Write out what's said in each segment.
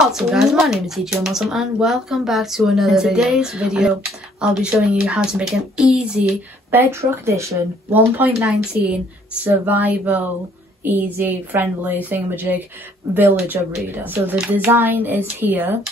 What's up guys, my name is TG Muslim and welcome back to another In today's video, I'll be showing you how to make an easy Bedrock Edition 1.19 survival easy friendly thingamajig villager breeder. So the design is here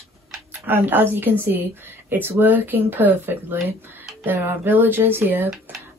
and as you can see it's working perfectly. There are villagers here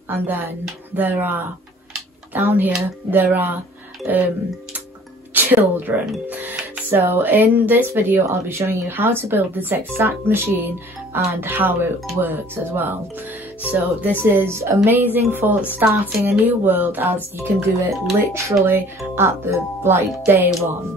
and then there are down here there are um, children. So in this video I'll be showing you how to build this exact machine and how it works as well. So this is amazing for starting a new world as you can do it literally at the like day one.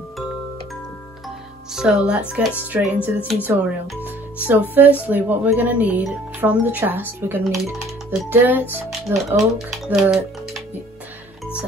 So let's get straight into the tutorial. So firstly what we're going to need from the chest, we're going to need the dirt, the oak, the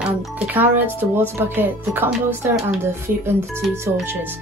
and the carrots, the water bucket, the composter and the, and the two torches.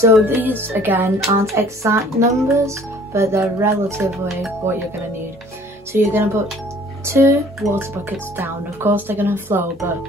So these again aren't exact numbers but they're relatively what you're going to need. So you're going to put two water buckets down. Of course they're going to flow but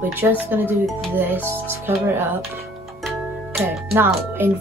we're just going to do this to cover it up. Okay, now in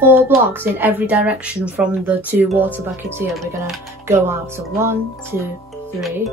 four blocks in every direction from the two water buckets here we're going to go out. So one, two, three,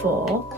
four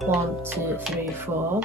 one, two, three, four.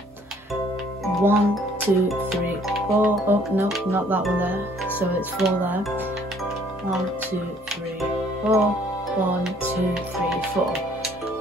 One, two, three, four. Oh, no, not that one there. So it's four there. One, two, three, four. One, two, three, four.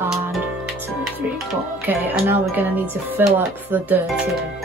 And two, three, four. Okay, and now we're to need to fill up the dirt here.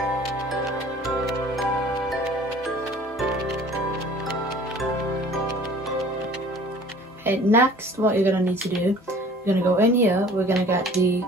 Okay, next, what you're going to need to do, you're going to go in here, we're going to get the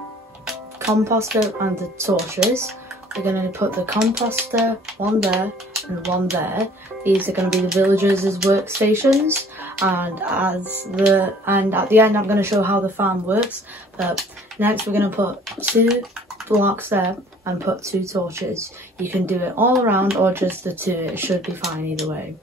composter and the torches. We're going to put the composter, one there and one there. These are going to be the villagers' workstations and as the and at the end I'm going to show how the farm works. But next we're going to put two blocks there and put two torches. You can do it all around or just the two, it should be fine either way.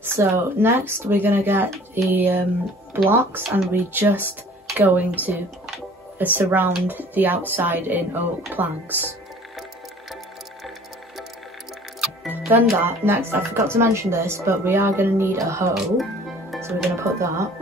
So next we're going to get the um, blocks and we're just going to surround the outside in oak planks. Done that, next I forgot to mention this, but we are going to need a hoe, so we're going to put that,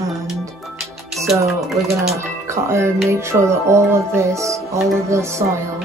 and so we're going to uh, make sure that all of this, all of the soil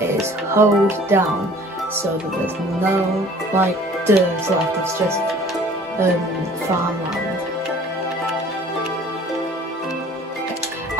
is hoed down, so that there's no like dirt left, it's just um, farmland.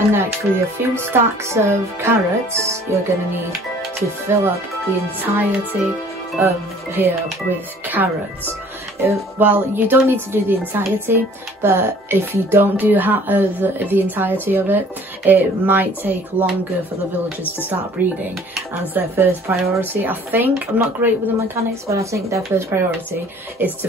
And next with a few stacks of carrots, you're going to need to fill up the entirety of here with carrots. Uh, well, you don't need to do the entirety, but if you don't do uh, the, the entirety of it, it might take longer for the villagers to start breeding as their first priority. I think, I'm not great with the mechanics, but I think their first priority is to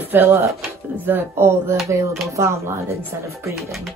fill up the all the available farmland instead of breeding.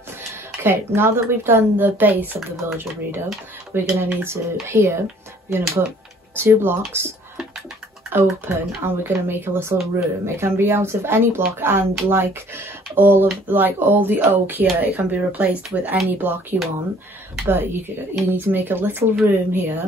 Okay, now that we've done the base of the villager breeder, we're going to need to, here, we're to put two blocks open and we're to make a little room. It can be out of any block and like all of, like all the oak here, it can be replaced with any block you want. But you, you need to make a little room here.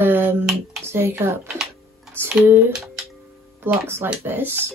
Um, take up two blocks like this.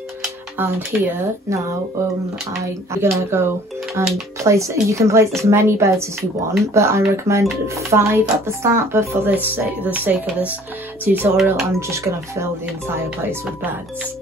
And here, now, um, I, I'm gonna go and place you can place as many beds as you want but I recommend five at the start but for this the sake of this tutorial I'm just gonna fill the entire place with beds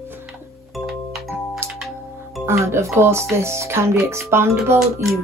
and of course this can be expandable. You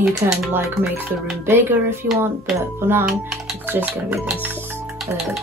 you can like make the room bigger if you want but for now it's just gonna be this uh,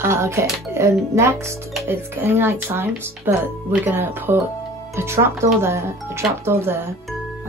uh, okay. And next it's getting night times but we're gonna put a trapdoor there a trapdoor there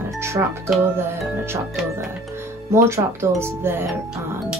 and a trapdoor there and a trapdoor there. More trapdoors there and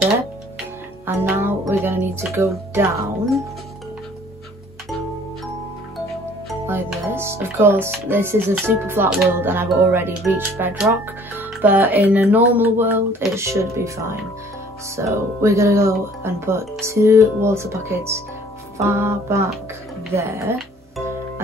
there. And now we're going to need to go down like this. Of course, this is a super flat world and I've already reached bedrock, but in a normal world, it should be fine. So we're gonna go and put two water buckets far back there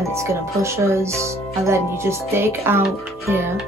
and it's gonna push us and then you just dig out here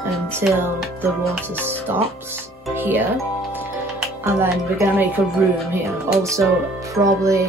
until the water stops here and then we're gonna make a room here also probably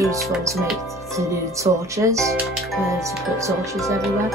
useful to make to do torches, uh, to put torches everywhere.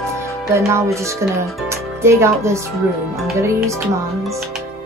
But now we're just gonna dig out this room. I'm gonna use commands,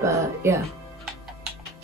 but yeah.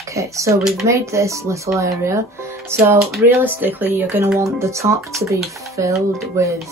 Okay, so we've made this little area. So realistically, you're gonna want the top to be filled with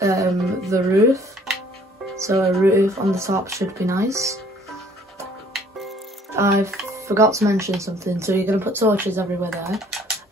um, the roof. So a roof on the top should be nice. I forgot to mention something, so you're going to put torches everywhere there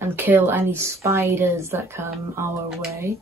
and kill any spiders that come our way.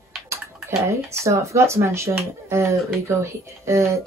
Okay, so I forgot to mention, uh, we go, uh,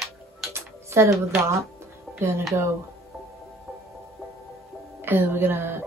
instead of that, we're to go, uh, we're to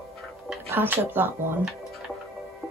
patch up that one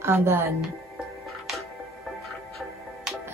and then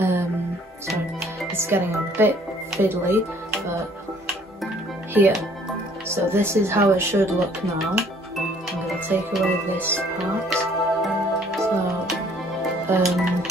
um, sorry, it's getting a bit fiddly, but here. So this is how it should look now. I'm going to take away this part. So, um,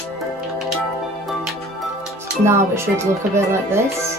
now it should look a bit like this.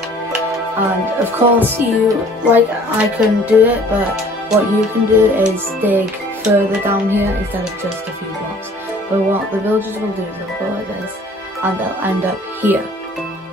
And of course you, like I couldn't do it, but what you can do is dig further down here instead of just a few blocks. But what the villagers will do is they'll go like this and they'll end up here.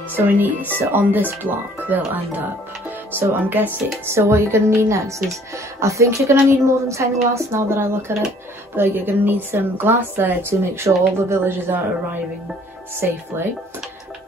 So we need, so on this block they'll end up. So I'm guessing, so what you're to need next is, I think you're to need more than 10 glass now that I look at it. But you're to need some glass there to make sure all the villagers are arriving safely.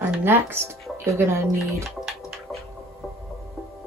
And next, you're to need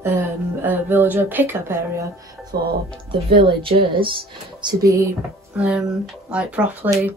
um, a villager pickup area for the villagers to be um, like properly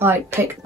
like picked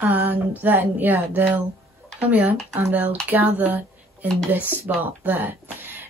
and then yeah they'll come here and they'll gather in this spot there.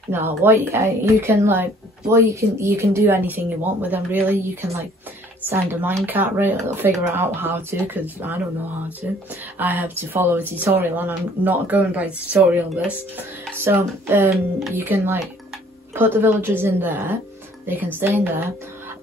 Now what uh, you can like well you can you can do anything you want with them really. You can like send a minecart rail figure out how to because I don't know how to. I have to follow a tutorial and I'm not going by tutorial this so um you can like put the villagers in there. They can stay in there.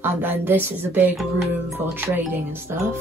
And then this is a big room for trading and stuff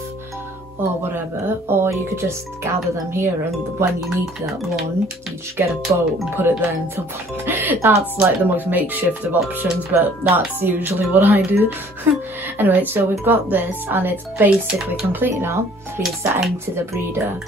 or whatever, or you could just gather them here and when you need that one, you just get a boat and put it there and That's like the most makeshift of options, but that's usually what I do. anyway, so we've got this and it's basically complete now. We set into the breeder.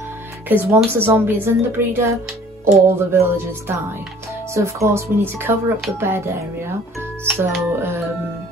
Because once a zombie is in the breeder, all the villagers die. So of course we need to cover up the bed area so um,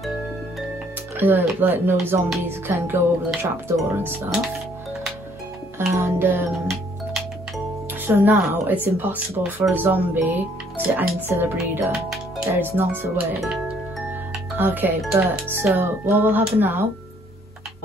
uh, like no zombies can go over the trapdoor and stuff and um, so now it's impossible for a zombie to enter the breeder. There is not a way. Okay, but so what will happen now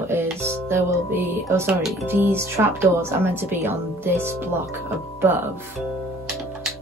is there will be, oh sorry, these trapdoors are meant to be on this block above.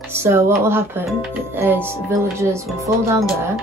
So what will happen is villagers will fall down there,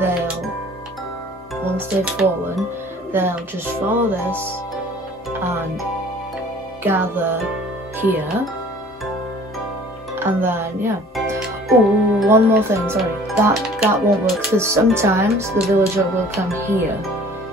they'll, once they've fallen, they'll just follow this and gather here. And then, yeah. Oh, one more thing, sorry. That, that won't work because sometimes the villager will come here.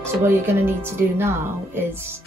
So what you're going to need to do now is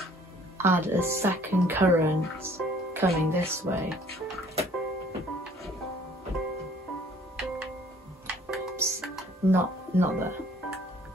add a second current coming this way. Oops, not, not there.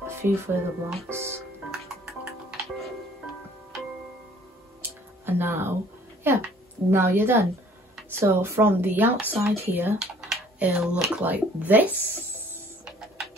A few further blocks. And now yeah now you're done. So from the outside here it'll look like this.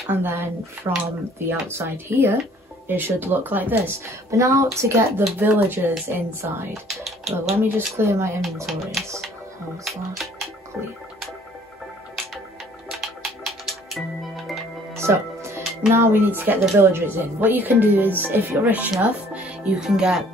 And then from the outside here it should look like this. But now to get the villagers inside. Well, let me just clear my inventories. Oh, slash clear? So now we need to get the villagers in. What you can do is if you're rich enough you can get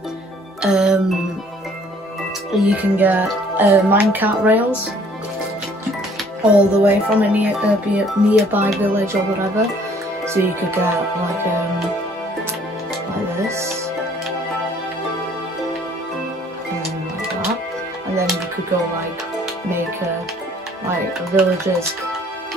um, you can get uh, minecart rails all the way from a near, uh, nearby village or whatever. So you could get like um, like this, and like that, and then you could go like make a like villagers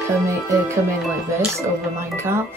come in, uh, come in like this over minecart.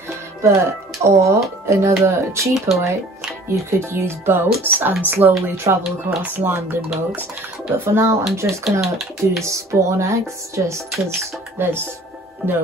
But or another cheaper way you could use boats and slowly travel across land in boats. But for now, I'm just gonna do spawn eggs just because there's no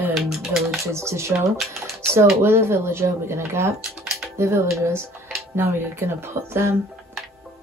um, villages to show. So with a villager, we're gonna get the villagers. Now we're gonna put them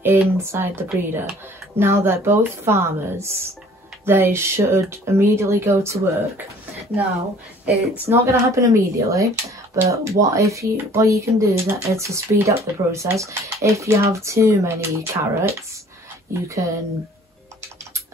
inside the breeder. Now they're both farmers. They should immediately go to work. Now, it's not to happen immediately, but what if you what you can do is to speed up the process. If you have too many carrots, you can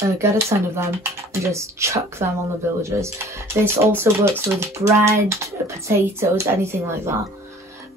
uh, get a ton of them and just chuck them on the villagers. This also works with bread, potatoes, anything like that.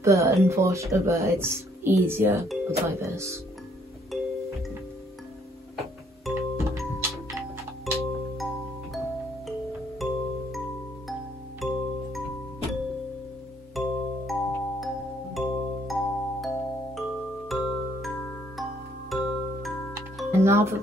But unfortunately, but it's easier with like this.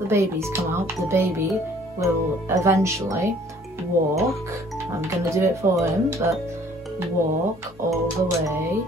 Baby's come out, the baby will eventually walk. I'm going to do it for him, but walk all the way.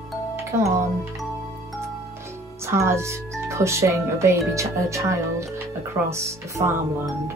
Come on. It's hard pushing a baby ch a child across the farmland.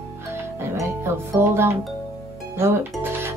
Anyway, he'll fall down. No,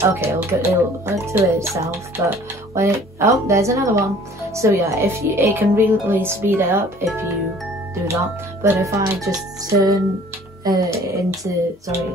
okay, it'll, get, it'll do it itself, but when it, oh, there's another one. So yeah, if you, it can really speed it up if you do that. But if I just turn uh, into, sorry,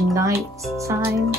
night time,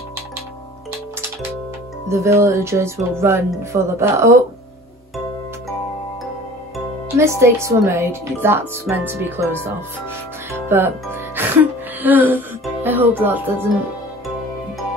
the villagers will run for the battle. Oh, mistakes were made. That's meant to be closed off. But I hope that doesn't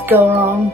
go wrong.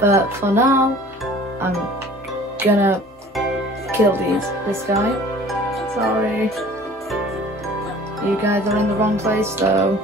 But for now, I'm gonna kill these this guy. Sorry. You guys are in the wrong place though.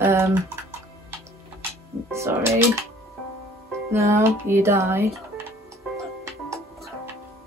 Um, sorry. No, you die.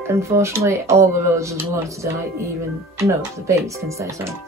Unfortunately, all the villagers have to die, even, no, the babies can stay, sorry.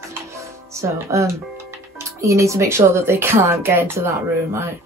So, um, you need to make sure that they can't get into that room, right?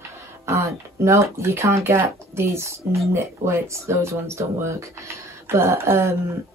And no, you can't get these nitwits, those ones don't work. But, um,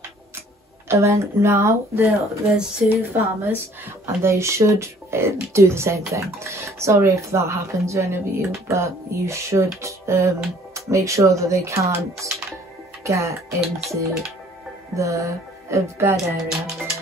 and now there, there's two farmers and they should uh, do the same thing. Sorry if that happens to any of you, but you should um, make sure that they can't get into the uh, bed area.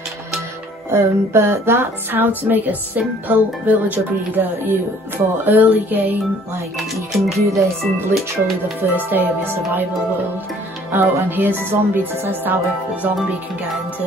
Um, but that's how to make a simple villager breeder you for early game like you can do this in literally the first day of your survival world Oh, and here's a zombie to test out if the zombie can get into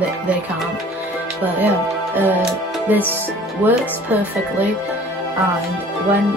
They, they can't. But yeah, uh, this works perfectly. And when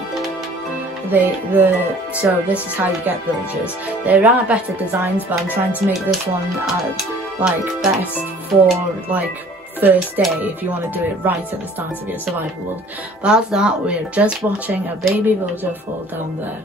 they, the, so this is how you get villagers. There are better designs, but I'm trying to make this one uh, like best for like first day if you want to do it right at the start of your survival world. But as that, we're just watching a baby villager fall down there.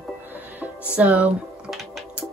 So,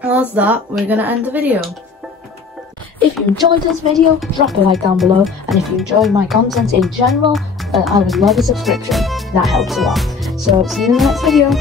that's that, we're gonna end the video. If you enjoyed this video, drop a like down below, and if you enjoy my content in general, uh, I would love a subscription. That helps a lot. So, see you in the next video.